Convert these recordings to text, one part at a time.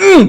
อืม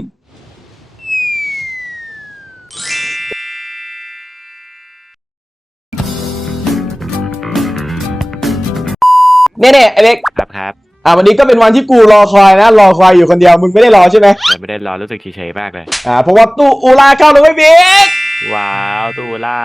เนี่ยเนี่ยไอ้เล็กครับครับอะวันนี้ก็เป็นวันที่กูรอคอยนะ รอคอยอยู่คนเดียวมึงไม่ได้รอใช่ไหมแต่ไม่ได้รอรู้สึกเฉยๆมากเลย อ่าเพราะว่าตู้อูราเข้าเลยเว้ยบิ๊กว้าว ตูล่า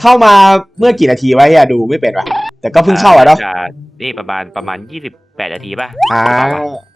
เข้ามาเมื่อกี่นาทีวะเฮียดูไม่เป็นวะแต่ก็เพิ่งเข้าอะเนาะจนี่ประมาณประมาณ 28 นาทีป่ะอ่า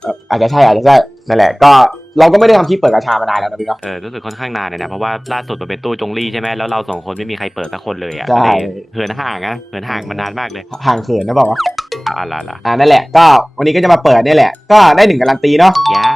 เอ่ออาจจะใช่อาจจะใช่นั่นแหละก็เราก็ไม่ได้ทำคลิปเปิดกระชามานานแล้วนะบิ๊กเนาะเออรู้สึกค่อนข้างนานเลยนะ เพราะว่าล่าสุดมันเป็นตู้จงลี่ใช่ไหมแล้วเราสองคนไม่มีใครเปิดสักคนเลยอะใช่ก็เลยเหินห่างนะเหินห่างมานานมากเลยห่างเขินนะบอกว่าวะอะล่ะล่ะอ่านั่นแหละก็วันนี้ก็จะมาเปิดเนี่ยแหละ ก็ได้หนึ่งการันตีเนาะ ย่า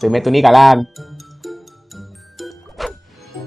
ซื้อเม็ดตัวนี้กันล้าน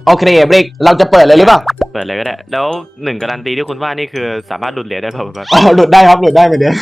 โอเคเบรกเราจะเปิดเลยหรือเปล่าเปิดเลยก็ได้ แล้วหนึ่งการันตีที่คุณว่านี่คือสามารถหลุดเหรียญได้เปล่าครับอ๋อหลุดได้ครับหลุดได้เหมือนเดิม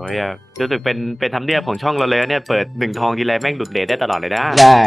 โอ้ยอะรู้สึกเป็นเป็นธรรมเนียบของช่องเราเลยนะเนี่ยเปิดหนึ่งทองทีไรแม่งหลุดเหรียญได้ตลอดเลยนะได้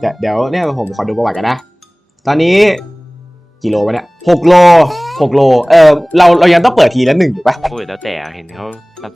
เดี๋ยวเดี๋ยวเนี่ยผมขอดูประวัติกันนะ ตอนนี้กี่โลวะเนี่ยหกโลหกโล เออเราเรายังต้องเปิดทีละหนึ่งถูกปะโอ้ยแล้วแต่เห็นเขา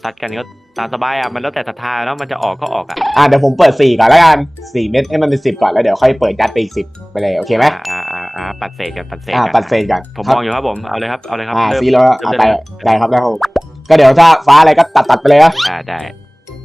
ซัดๆกันก็ตามสบายอะมันแล้วแต่ศรัทธาแล้วมันจะออกก็ออกอะอะเดี๋ยวผมเปิดสี่ก่อนแล้วกันสี่เม็ดให้มันเป็นสิบก่อนแล้วเดี๋ยวค่อยเปิดยัดไปอีกสิบไปเลยโอเคไหมอ่าอ่า อ่าปัดเศษกันปัดเศษอ่ากันปัดเซนกันผมครับมองอยู่ครับผมเอาเลยครับเอาเลยครับอ่าเริ่มซีแล้วเริ่เอามไปเลยได้ครับได้ครับผมก็เดี๋ยวถ้าฟ้าอะไรก็ตัดตัดไปเลยนะอ่าได้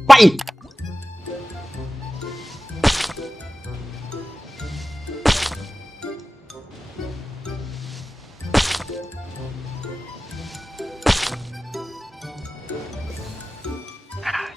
ไป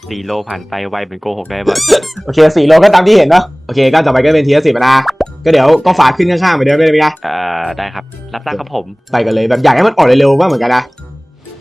สี่โลผ่านไปไวเป็นโกหกได้ปะโอเคสี่โลก็ตามที่เห็นเนาะโอเคก็ต่อไปก็เป็นทีละสิบนะ ก็เดี๋ยวก็ฝากขึ้นข้างๆเหมือนเดิมเลยไหมเอ่อได้ครับ รับทราบครับผมไปกันเลยแบบอยากให้มันออกเร็วๆมากเหมือนกันนะ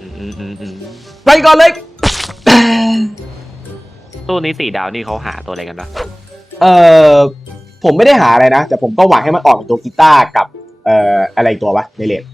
อืมอืมอืมอืมไปก่อนเลย ตู้นี้สี่ดาวนี่เขาหาตัวอะไรกันปะเออผมไม่ได้หาอะไรนะ แต่ผมก็หวังให้มันออกเป็นตัวกีตาร์กับเอ่ออะไรอีกตัววะในเลน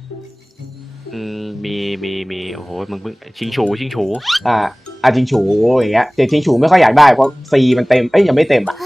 อืมมีมีมีโอ้โหมึงเพิ่งชิงชูชิงชูอ่าอาจิงฉูอย่างเงี้ยแต่จิงฉูไม่ค่อยอยากได้เพราะซีมันเต็มเอ้ยยังไม่เต็มอะ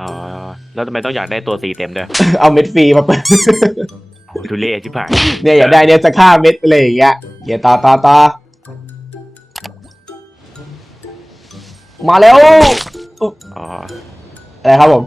อ๋อ แล้วทำไมต้องอยากได้ตัวสี่เต็มด้วยเอาเม็ดฟรีมาเปิด โอ้โหทุเรศชิบหายเนี่ยอยากได้เนี่ยจะฆ่าเม็ดอะไรอย่างเงี้ยเดี๋ยวต่อต่อต่อมาแล้วอ๋ออะไรครับผม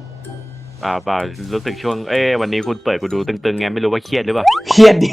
เปล่าเปล่ารู้สึกช่วงเอ้ยวันนี้คุณเปิดกูดูตึงๆไงไม่รู้ว่าเครียดหรือเปล่าเครียดดิ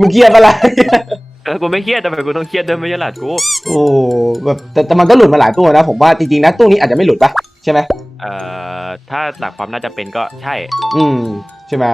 มึงเครียดปะล่ะเออกูไม่เครียดแต่ทำไมกูต้องเครียดด้วยไม่ใช่หลัดกู โอ้แบบแต่แต่มันก็หลุดมาหลายตัวนะผมว่าจริงๆนะตู้นี้อาจจะไม่หลุดปะใช่ไหม เอ่อถ้าหลักความน่าจะเป็นก็ใช่อืม ใช่ไหม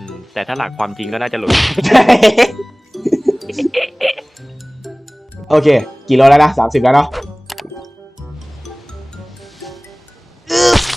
อืมแต่ถ้าหลักความจริงก็น่าจะหลุดใช่ โอเค กี่โลแล้วนะสามสิบแล้วเนาะ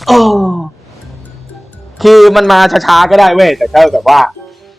โอ้คือมันมาช้าๆก็ได้เว้ย แต่ถ้าแบบว่า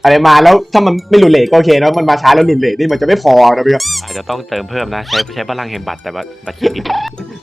อะไรมาแล้วถ้ามันไม่หลุดเลทก็โอเคเนอะมันมาช้าแล้วหลุดเลทนี่มันจะไม่พอนะพี่ครับอาจจะต้องเติมเพิ่มนะ ใช้ใช้พลังแห่งบัตรแต่ว่าบัตรเครดิต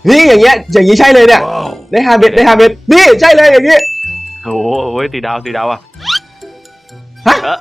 นี่อย่างเงี้ยอย่างนี้ใช่เลยเนี่ยได้ฮาเบตได้ฮาเบตนี่ใช่เลยอย่างนี้โอ้โหโอ้ยตีดาวตีดาวอะฮะเออ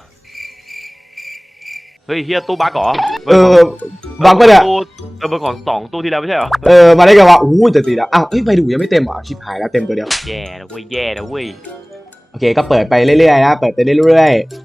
เฮ้ยเฮียตู้บักเหรอเออบักปะเนี่ยตู้เออเบอร์ของสองตู้ที่แล้วไม่ใช่เหรอเออมาได้กันว่าอู้จะตีแล้วอ้าวเอ้ยไปดูยังไม่เต็มเหรอชิบหายแล้วเต็มตัวเดียวแย่นะเว้ยแย่นะเว้ยโอเคก็เปิดไปเรื่อยๆนะเปิดไปเรื่อยจิบ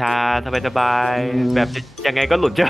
ชาสบายสบายอืมแบบจะยังไงก็หลุดเจ้า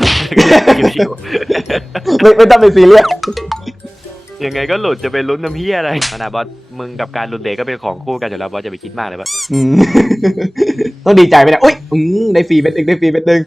ชิวๆไม่ไม่ต้องเป็นซีเรียสๆยังไงก็หลุดจะไปลุ้นน้ำเฮียอะไรขนาดบอสมึงกับการหลุดเหลก็เป็นของคู่กันอยู่แล้วบอสจะไปคิดมากเลยปะอืม ต้องดีใจไปนะอุ้ยอืมได้ฟรีเป็นหนึ่งได้ฟรีเป็นหนึ่ง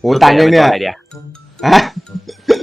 โอ้ตังค์ยังเนี่ยหลุดหลอะฮะ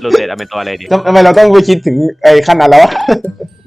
หลุดเหลเอาเป็นตัวอะไรดีทำไมเราต้องไปคิดถึงไอ้ขั้นนั้นแล้ววะ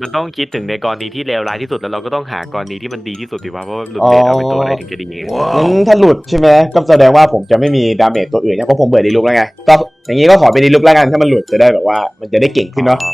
มันต้องคิดถึงในกรณีที่เลวร้ายที่สุดแล้วเราก็ต้องหากรณีที่มันดีที่สุดดีว่าเพราะว่าหลุดเลนเอาเป็นตัวอะไรถึงจะดีไงงั้นถ้าหลุดใช่ไหมก็แสดงว่าผมจะไม่มีดาเมจตัวอื่นเนี่ยเพราะผมเบื่อดีลุกแล้วไงก็อย่างนี้ก็ขอเป็นดีลุกแล้วกันถ้ามันหลุดจะได้แบบว่า มันจะได้เก่งขึ้นเนาะอ๋อ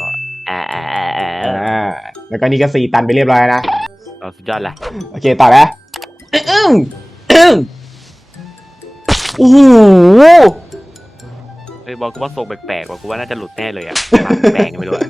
อ่าอ่าอ่าอ่าอ่าแล้วก็นี่ก็ซีตันไปเรียบร้อยนะเอาสุดยอดละโอเคต่อนะอึ้งอึ้งโอ้โหเฮ้ยบอกกูว่าทรงแปลกๆว่ะกูว่าน่าจะหลุดแน่เลยอะแปลกๆไม่รู้อะ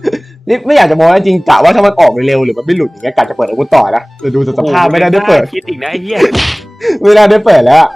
นี่ไม่อยากจะมองนะจริงกะว่าถ้ามันออกเร็วๆหรือมันไม่หลุดอย่างเงี้ยกะจะเปิดอาวุธต่อนะแต่ดูสภาพไม่ได้ได้เปิดโอ้โหมึงยังกล้าคิดอีกนะไอ้เหี้ยไม่ได้ได้เปิดแล้วอะ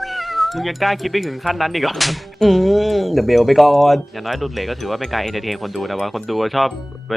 มึงยังกล้าคิดไปถึงขั้นนั้นอีกเหรออืมเดี๋ยวเบลไปก่อนอย่างน้อยหลุดเหลก็ถือว่าเป็นการเอนเตอร์เทนคนดูนะว่าคนดูชอบ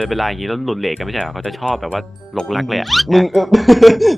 เวลาอย่างนี้แล้วหลุดเหลกันไม่ใช่เหรอเขาจะชอบแบบว่าหลงรักเลยอะมึงเออ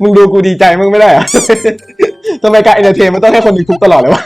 มึงดูกูดีใจมึงไม่ได้เหรอะ ทำไมการเอนเตอร์เทนมันต้องให้คนหนึ่งทุกข์ตลอดเลยวะ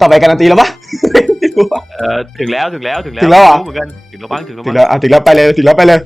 ต่อไปการันตีแล้วปะ กูวะเออถึงแล้วถึงแล้วถึงแล้วถึงแล้วเหรอรู้เหมือนกันถึงแล้วบ้างถึงแล้วถึงบ้างแล้วอะถึงแล้วไปเลยถึงแล้วไปเลย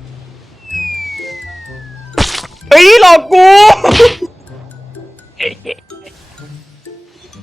เอ้ยหลอกกู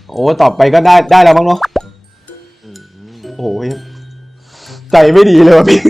โอ้ต่อไปก็ได้ได้แล้วมั้งเนาะอืมโอ้ยใจไม่ดีเลยว่ะพี่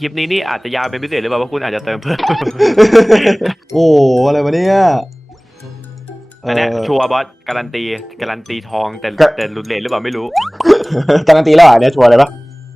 คลิปนี้นี่อาจจะยาวเป็นพิเศษหรือเปล่าว่าคุณอาจจะเติมเพิ่มโอ้อะไรวะเนี่ยอันเนี้ยเออชัวร์บอสการันตีการันตีทองแต่ก็แต่หลุดเลทหรือเปล่าไม่รู้ การันตีแล้วเหรอะเนี่ยชัวร์เลยปะ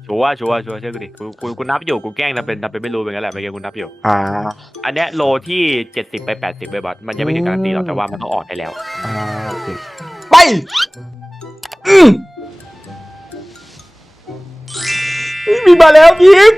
ชัวร์ชัวร์ชัวร์เชื่อกูดิกูกูกูนับอยู่กูแกล้งทำเป็นทำเป็นไม่รู้เป็นงั้นแหละเมื่อกี้กูนับอยู่ อ่า อันเนี้ยโลที่เจ็ดสิบไปแปดสิบไปบอสมันยังไม่ถึงการันตีหรอกแต่ว่ามันต้องออกได้แล้ว อ่าโอเคไปอืมเฮ้ยมีมาแล้วพีก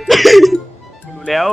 กูรู้แล้ว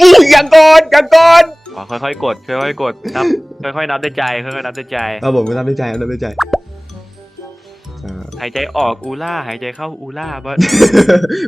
อู้ยังก่อนยังก่อนอ๋อค่อยๆกดค่อยๆกดนับค่อยๆนับด้วยใจค่อยๆนับด้วยใจเอาผมไม่ทำด้วยใจทำด้วยใจอ่า หายใจออกอูล่าหายใจเข้าอูล่าบอส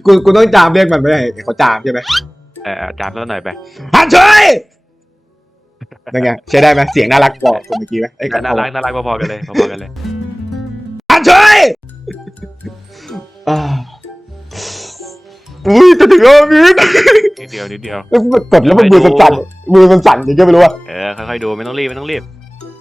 กูกูต้องจามเรียกมันไม่ได้เขาจามใช่ไหมเออจามแล้วหน่อยไปฮันช่วยนั่นไงใช้ได้ไหมเสียงน่ารักกว่าคนเมื่อกี้ไหมไอ้ยน่ารักน่ารักพอๆกันเลยพอๆกันเลยฮันช่วยอ่าอุ้ยจะถึงแล้วพีกนิดเดียวนิดเดียวกดแล้วมันมือมันสั่นมือมันสั่นยังไงไม่รู้อะเออค่อยๆดูไม่ต้องรีบไม่ต้องรีบ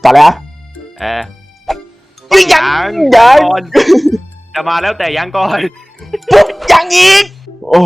ต่อแล้วเออ ยังยังยังก่อนจะมาแล้วแต่ยังก่อนปุ๊บยังอีก โอ้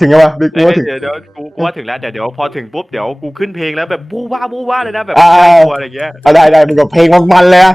ถึงยังวะบิ๊กกูเอ้ยว่าถึง เดี๋ยวเดี๋ยวกูกูว่าถึงแล้วแต่เดี๋ยวพอถึงปุ๊บเดี๋ยวกูขึ้นเพลงแล้วแบบบู้ว่าบู้ว่าเลยนะแบบอ่า น่ากลัวอะไรเงี้ยเอาได้ได้มึงกับเพลงมันๆเลยอะ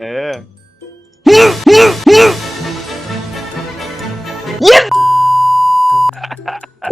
เออ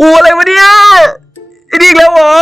อู้อะไรวะเนี่ยไอ้นี่อีกแล้วเหรอ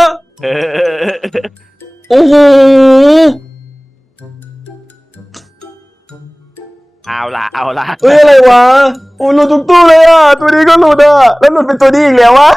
เออโอ้โห เอาละเอาละเฮ้ยอะไรวะโอ้หลุดทุกตู้เลยอะ ตัวนี้ก็หลุดอะ แล้วหลุดเป็นตัวนี้อีกแล้ววะ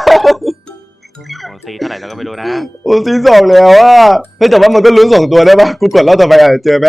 โอ้ซีเท่าไหร่เราก็ไม่รู้นะ โอ้ซีสองแล้วอะ เฮ้ยแต่ว่ามันก็ลุ้นสองตัวได้ปะกูกดรอบต่อไปอาจจะเจอไหม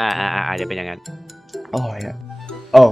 อ่าอ่าอ่าอาจจะเป็นอย่างนั้นโอ้ยอะโอ้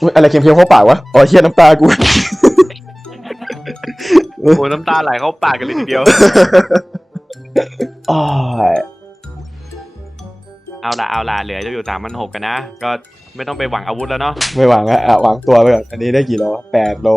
อุ๊ยอะไรเค็มๆเข้าปากวะ อ๋อเฮียน้ำตากู โอ้น้ำตาไหลเข้าปากกันเลยทีเดียวอ้าย เอาละเอาละเหลือจะอยู่สามพันหกกันนะ ก็ไม่ต้องไปหวังอาวุธแล้วเนาะไม่หวังอะอะหวังตัวไปก่อนอันนี้ได้กี่โลวะแปดโล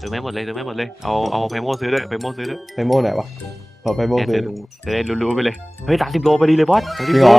ซื้อไม่หมดเลยซื้อไม่หมดเลย เอาเอาไพโมซื้อด้วยไพโมซื้อด้วยไปโม่ไหนวะขอไปโม่เนี่ยซื้อจะได้รู้ๆไปเลยเฮ้ยสามสิบโลพอดีเลยบอสสามจสิริบงเหโลรอ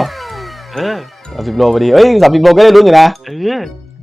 เออสามสิบโลพอดีเอ้ยสามสิบโลก็ได้ลุ้นอยู่นะเออ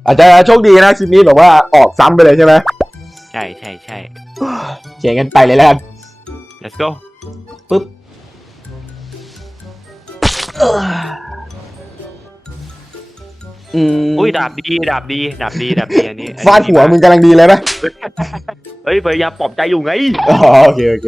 อาจจะโชคดีนะคลิปนี้แบบว่าออกซ้ำไปเลยใช่ไหมใช่ใช่ใช่เขียนกันไปเลยแล้วกัน let's go ปึ๊บ อืมอุ้ยดาบดีดาบดีดาบดีดาบดีอันนี้อันนี้ฟาดหัวมึงกำลังดีเลยไหมเฮ้ยพยายามปลอบใจอยู่ไงอ๋อโอเคโอเค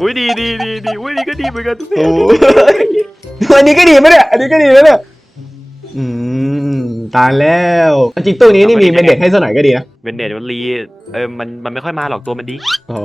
อุ้ยดีดีดีดีอุ้ยนี่ก็ดีเหมือนกันทุกเพลโอ้งอันนี้ก็ดีไหมเนี่ยอันนี้ก็ดีแล้วเนี่ยอืม ตายแล้วจริงตู้นี้นี่มีเป็นเด็กให้สักหน่อยก็ดีนะเวนเดตมันรีเออมันมันไม่ค่อยมาหรอกตัวมันดีอ๋อ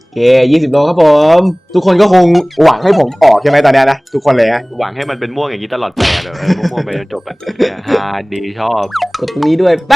โอเคยี่สิบโลครับผม ทุกคนก็คงหวังให้ผมออกใช่ไหมตอนเนี้ยนะทุกคนเลยนะหวังให้มันเป็นม่วงอย่างนี้ตลอดไปอะแบบเออม่วงๆไปจนจบอะเนี่ยฮาดีชอบ กดตรงนี้ด้วยไป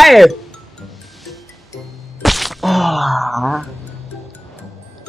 อ่า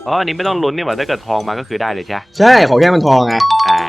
อ๋ออันนี้ไม่ต้องลุ้นนี่หว่าถ้าเกิดทองมาก็คือได้เลยใช่ไหมใช่ขอแค่มันทองไง อ่า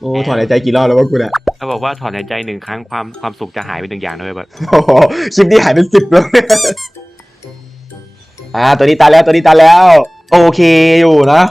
โอ้ถอนหายใจกี่รอบแล้ววะกูเนี่ยเขาบอกว่าถอนหายใจหนึ่งครั้งความความสุขจะหายไปหนึ่งอย่างเลยแบบโอ้โหคลิปนี้หายเป็นสิบแล้วเนี่ยอ่าตัวนี้ตายแล้วตัวนี้ตายแล้ว โอเคอยู่นะ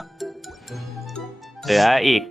เหลืออีก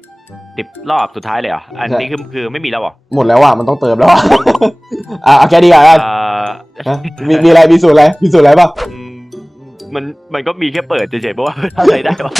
สิบรอบสุดท้ายเลยเหรอ อันนี้คือคือไม่มีแล้วเหรอหมดแล้วอะมันต้องเติมแล้วอะอะเอาแค่ดีกว่าอะเอ่อฮะมีมีอะไรมีสูตรอะไรมีสูตรอะไรป่ะ อืมมันมันก็มีแค่เปิดเฉยๆเพราะว่าอะไรได้วะ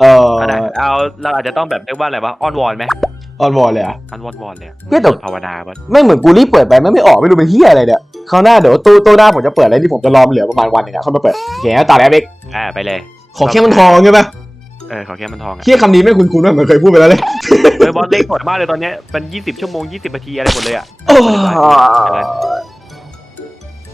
เออเอาได้ เอาเราอาจจะต้องแบบเรียกว่าอะไรวะอ้อนวอนไหมออนวอลเลยอะ อ้อนวอนวอนเลยอะเฮ้ยแต่ ภาวนาปะไม่เหมือนกูรีบเปิดไปไม่ไม่ออกไม่รู้เป็นเฮียอะไรเนี่ยคราวหน้าเดี๋ยวตู้ตู้หน้าผมจะเปิดอะไรที่ผมจะรอมนเหลือประมาณวันหนึงอะเข้ามาเปิดโอเคงั้นต่อแล้วเบกอ่าไปเลยขอแค่มันทองใช่ปะเออขอแค่มันทองอะเฮียคำนี้ไม่คุ้นๆว่าเหมือนเคยพูดไปแล้วเลยเออบอสเล็กหมดมากเลยตอนเนี้ยเป็นยี่สิบชั่วโมงยี่สิบนาทีอะไรหมดเลยอะ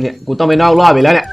เนี่ยกูต้องไปนอกรอบอีกแล้วเนี่ย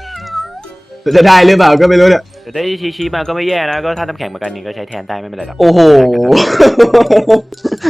จะได้หรือเปล่าก็ไม่รู้เนี่ย แต่ได้ชี้ๆมาก็ไม่แย่นะ ก็ถ้าน้ำแข็งเหมือนกันนี่ก็ใช้แทนได้ไม่เป็นไรหรอกโอ้โห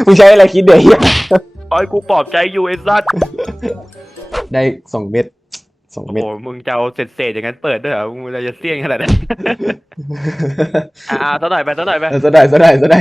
มึงใช้อะไรคิดเดี๋ยวเหี้ยโอ้ยกูปลอบใจอยู่ไอ้สัสได้สองเม็ดสองโอ้เม็ด โหมึงจะเอาเศษๆอย่างนั้นเปิดด้วยเหรอมึงจะเสี้ยนขนาดนั้น อ่าสักหน่อยไปสักหน่อยไปเออจะได้จะได้จะได้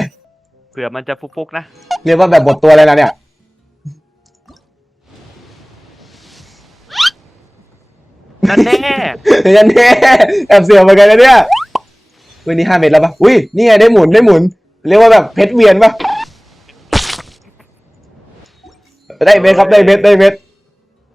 เผื่อมันจะฟุกๆนะ เรียกว่าแบบบทตัวอะไรนะเนี่ย นั่นแน่ยันแน่แอบเสียวเหมือนกันนะเนี่ยวันนี้ห้าเม็ดแล้วปะอุ้ยนี่ไงได้หมุนได้หมุน เรียกว่าแบบเพชรเวียนปะได้เม็ดครับได้เม็ดได้เม็ด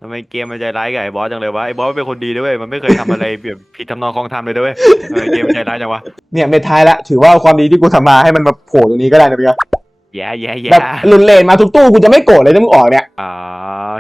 ทำไมเกมมันใจร้ายกับไอ้บอสจังเลยวะไอ้บอสมันเป็นคนดีด้วยเวยมันไม่เคยทำอะไรแบบผิดทำนองคลองธรรมเลยด้วยเวยทำไมเกมมันใจร้ายจังวะเนี่ยเม็ดท้ายละถือว่าความดีที่กูทำมาให้มันมาโผล่ตรงนี้ก็ได้นะพี่ครับ แย่แย่แบบแย่หลุนเลนมาทุกตู้กูจะไม่โกรธเลยถ้ามึงออกเนี่ยอ่า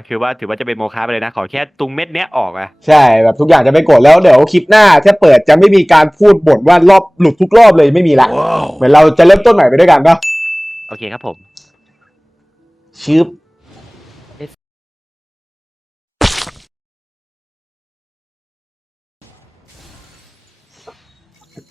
คือว่าถือว่าจะเป็นโมฆะไปเลยนะ ขอแค่ตุงเม็ดเนี้ยออกอะใช่แบบทุกอย่างจะไม่โกรธแล้วเดี๋ยวคลิปหน้าถ้าเปิดจะไม่มีการพูดบ่นว่ารอบหลุดทุกรอบเลยไม่มีละเหมือนเราจะเริ่มต้นใหม่ไปด้วยกันปะโอเคครับผมชืบ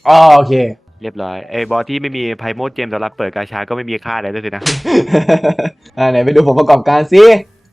อ๋อโอเค เรียบร้อยไอ้บอสที่ไม่มีไพโมดเจมสำหรับเปิดกาชาก็ไม่มีค่าอะไรด้วยสินะ อ่าไหนไปดูผลประกอบการสิ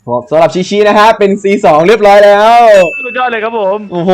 ผมสำหรับชิชินะฮะเป็น C2 เรียบร้อยแล้ว สุดยอดเลยครับผม โอ้โห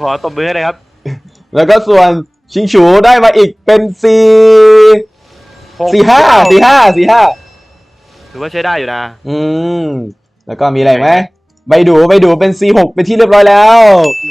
ขอตบมือให้เลยครับ แล้วก็ส่วนชิงฉูได้มาอีกเป็น C สี่ห้าสี่ห้าสี่ห้าถือว่าใช้ได้อยู่นะ อืม แล้วก็มีอะไรไหมใบดูใบดูเป็น C6 เป็นที่เรียบร้อยแล้ว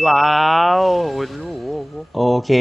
ว้าวโอ้โห โอเค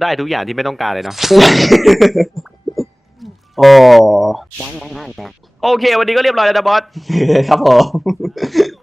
ได้ทุกอย่างที่ไม่ต้องการเลยเนาะ โอ้โอเค วันนี้ก็เรียบร้อยแล้วนะบอส ครับผม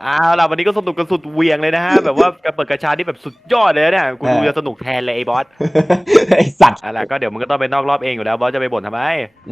เอาล่ะวันนี้ก็สนุกกันสุดเหวียงเลยนะฮะ แบบว่าการเปิดกระชาที่แบบสุดยอดเลยนะเนี่ยกูดูจะสนุกแทนเลยไอ้บอสไอสัตว์เอาล่ะก็เดี๋ยวมึงก็ต้องไปนอกรอบเองอยู่แล้วบอสจะไปบ่นทำไม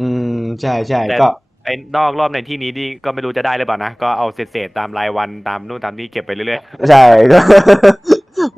อืมใช่ใช่แต่ก็ไอ้นอกรอบในที่นี้นี่ก็ไม่รู้จะได้หรือเปล่านะ ก็เอาเศษๆตามรายวันตามนู่นตามนี่เก็บไปเรื่อยใช่ก็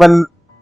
มัน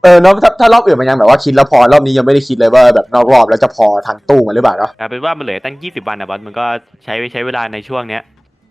เออเนาะถ้าถ้ารอบอื่นมันยังแบบว่าคิดแล้วพอรอบนี้ยังไม่ได้คิดเลยว่าแบบนอกรอบแล้วจะพอทางตู้มันหรือเปล่าเนาะๆเอาเป็นว่ามันเหลือตั้ง 20 วันนะบอสมันก็ใช้ใช้เวลาในช่วงเนี้ย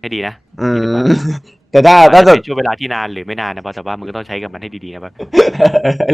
ให้ดีนะอืมแต่ถ้าถ้าจะจะ เป็นช่วงเวลาที่นานหรือไม่นานนะบอสแต่ว่ามึงก็ต้องใช้กับมันให้ดีๆนะบอส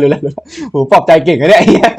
รู้แล้วรู้แล้วโหปลอบใจเก่งนะเนี่ยไอ้เหี้ย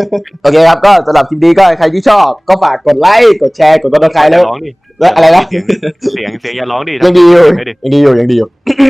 โอเคครับก็สำหรับคลิปนี้ก็ใครที่ชอบ ก็ฝากกดไลค์กดแชร์กดติดตามแล้ว ร้องดิแล้วอะไรนะ เสียงเสียงอย่าร้องดิยังดีอยู่ ไม่ดิยังดีอยู่ยังดีอยู่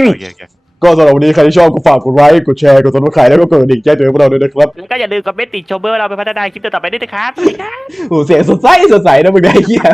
โอเคโอเค ก็สำหรับวันนี้ใครที่ชอบก็ฝากกดไลค์กดแชร์กดติดตามแล้วก็กดกระดิ่งแจ้งเตือนพวกเราด้วยนะครับแล้วก็อย่าลืมกับเมติชมเบอร์เราไปพัฒนาคลิปต่อไปด้วยนะครับสวัสดีครับโหเสียงสดใสสดใสนะมึงได้เหี้ย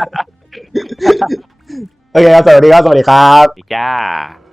โอเคครับสวัสดีครับสวัสดีครับสวัสดีจ้า